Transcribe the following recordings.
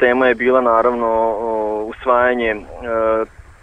tema je bila naravno usvajanje,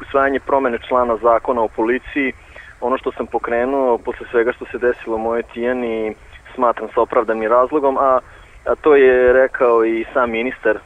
usvajanje promene člana zakona o policiji. Ono što sam pokrenuo posle svega što se desilo u moje Tijani smatram sa opravdanim razlogom, a, a to je rekao i sam ministar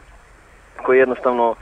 koji jednostavno,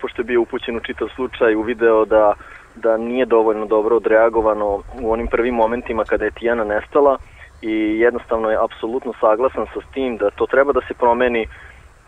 pošto je bio upućen u čitav slučaj, uvideo da da nije dovoljno dobro odreagovano u onim prvim momentima kada je Tijana nestala i jednostavno je apsolutno saglasan sa tim da to treba da se promeni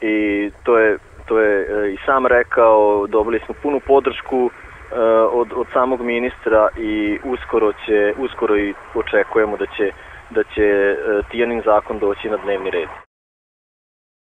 i to je, to je e, i sam rekao, dobili smo punu podršku e, od, od samog ministra i uskoro će uskoro i očekujemo da će da će e, Tijanin zakon doći na dnevni red.